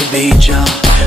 भी जा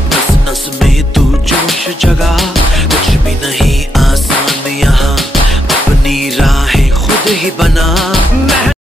नस नस में तू जोश जगा। कुछ भी नहीं, आसान यहाँ। अपनी राहें खुद ही बना।